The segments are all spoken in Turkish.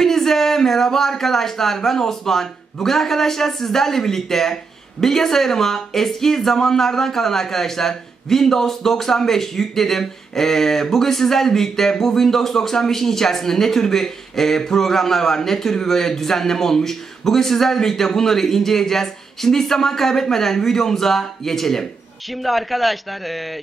Hepinize merhaba arkadaşlar ben Osman. Bugün arkadaşlar sizlerle birlikte bilgisayarıma eski zamanlardan kalan arkadaşlar Windows 95 yükledim. Ee, bugün sizlerle birlikte bu Windows 95'in içerisinde ne tür bir e, programlar var, ne tür bir böyle düzenleme olmuş. Bugün sizlerle birlikte bunları inceleyeceğiz. Şimdi hiç zaman kaybetmeden videomuza geçelim. Şimdi arkadaşlar e,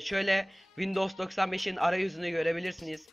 şöyle Windows 95'in arayüzünü görebilirsiniz.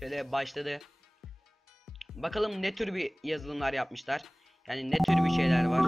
Şöyle başladı. Bakalım ne tür bir yazılımlar yapmışlar. Yani ne tür bir şeyler var.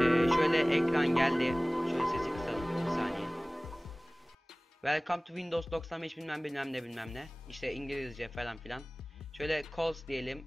Ee, şöyle ekran geldi. Şöyle sesi kısalım bir saniye. Welcome to Windows 95 bilmem bilmem ne bilmem ne. İşte İngilizce falan filan. Şöyle calls diyelim.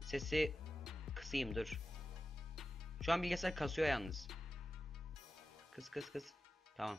Sesi kısayım dur. Şu an bilgisayar kasıyor yalnız. Kıs kıs kıs. Tamam.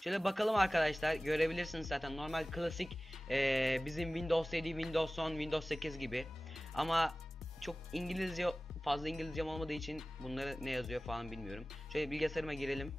Şöyle bakalım arkadaşlar görebilirsiniz zaten normal klasik ee, bizim Windows 7, Windows 10, Windows 8 gibi ama çok İngilizce fazla İngilizcem olmadığı için bunları ne yazıyor falan bilmiyorum. Şöyle bilgisayarıma girelim.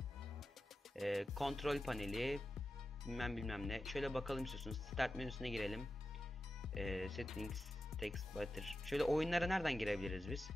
Ee, kontrol paneli bilmem bilmem ne. Şöyle bakalım istiyorsunuz. Start menüsüne girelim. Ee, settings, text butter. Şöyle oyunlara nereden girebiliriz biz?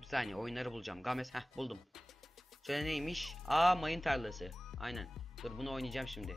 Bir saniye oyunları bulacağım. Games heh buldum. Şöyle neymiş? Aa mayın tarlası. Aynen. Dur bunu oynayacağım şimdi.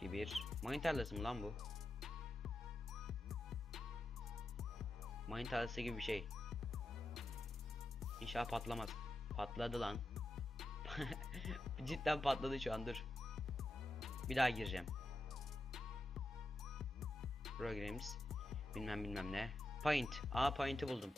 Kibir. Mayın tarlası mı lan bu? Mayın tarlası gibi bir şey. İnşallah patlamaz. Patladı lan. Cidden patladı şu an dur. Bir daha gireceğim. Programs. Bilmem bilmem ne. Paint. Aa Paint'i buldum.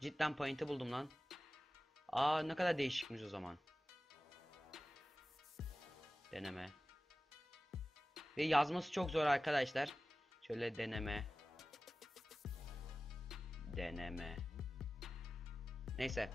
Cidden Paint'i buldum lan. Aa ne kadar değişikmiş o zaman. Deneme. Ve yazması çok zor arkadaşlar. Şöyle deneme. Deneme. Neyse.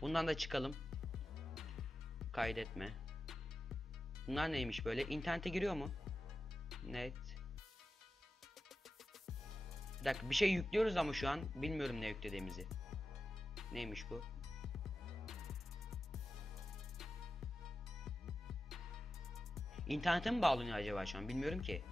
Bundan da çıkalım. Kaydetme. Bunlar neymiş böyle? İnternete giriyor mu? Net. Bir dakika bir şey yüklüyoruz ama şu an bilmiyorum ne yüklediğimizi. Neymiş bu? İnternete mi bağlanıyor acaba şu an bilmiyorum ki.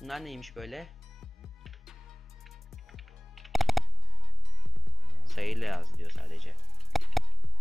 Bunlar neymiş böyle? Sayıyla yaz diyor sadece.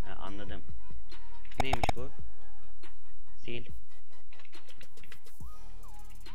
Ha, anladım. Neymiş bu? Sil.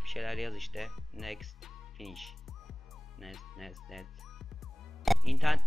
Bir şeyler yaz işte. Next. Finish. Next, next, next. İnternet.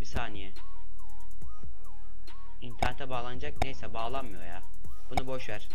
Bir saniye. İnternete bağlanacak. Neyse bağlanmıyor ya. Bunu boş ver.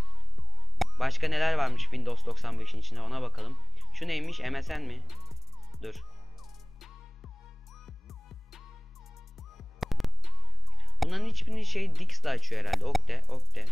Başka neler varmış Windows 95'in içinde ona bakalım. Şu neymiş? MSN mi? Dur. Bunların hiçbirini şey Dix'le açıyor herhalde. Okte, Okte.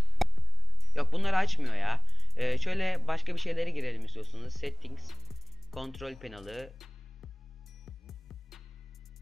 Yok bunları açmıyor ya. Ee, şöyle başka bir şeylere girelim istiyorsunuz. Settings, kontrol paneli.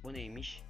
Bu neymiş?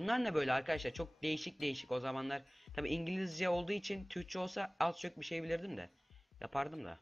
Bunlar ne böyle arkadaşlar? Çok değişik değişik o zamanlar. Tabi İngilizce olduğu için Türkçe olsa az çok bir şey bilirdim de. Yapardım da.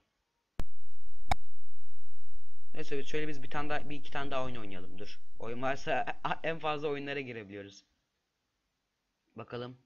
Neyse şöyle biz bir tane daha bir iki tane daha oyun oynayalım. Dur. Oyun varsa en fazla oyunlara girebiliyoruz. Bakalım.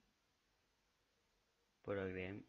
Program.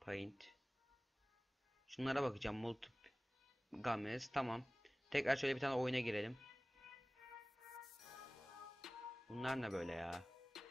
Paint. Şunlara bakacağım. Multi Games. Tamam. Tekrar şöyle bir tane oyuna girelim. Bunlar ne böyle ya?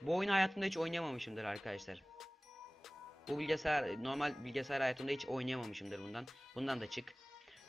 Bu oyunu hayatımda hiç oynayamamışımdır arkadaşlar. Bu bilgisayar normal bilgisayar hayatımda hiç oynayamamışımdır bundan. Bundan da çık.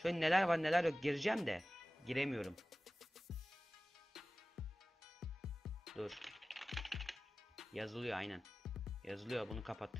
Şöyle neler var neler yok gireceğim de giremiyorum. Dur. Yazılıyor aynen. Yazılıyor bunu kapat.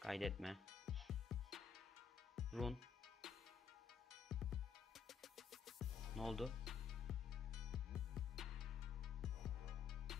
Kaydetme. Run. Ne oldu?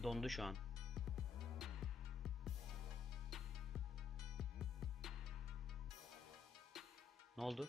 Dondu şu an. Ne oldu?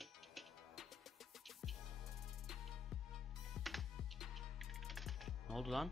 Ne oldu lan?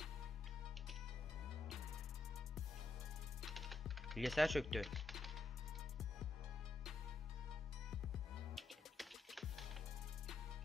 Bilgisayar çöktü.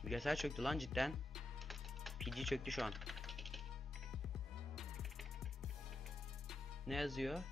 Bilgisayar çöktü lan cidden. PC çöktü şu an. Ne yazıyor?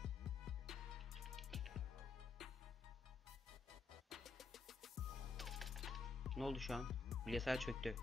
Ne oldu şu an? Bilgisayar çöktü.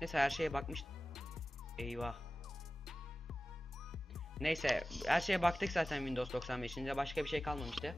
Neyse her şeye bakmış. Eyvah. Neyse her şeye baktık zaten Windows 95'inde başka bir şey kalmamıştı.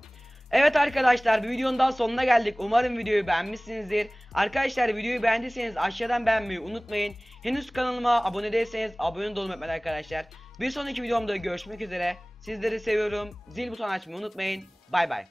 Evet arkadaşlar bir videonun daha sonuna geldik. Umarım videoyu beğenmişsinizdir. Arkadaşlar videoyu beğendiyseniz aşağıdan beğenmeyi unutmayın. Henüz kanalıma abone değilseniz abone olmayı unutmayın arkadaşlar. Bir sonraki videomda görüşmek üzere. Sizleri seviyorum. Zil butonu açmayı unutmayın. Bay bay.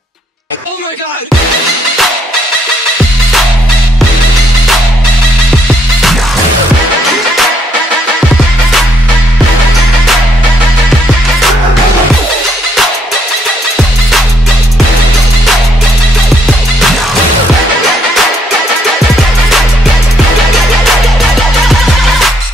Oh my god!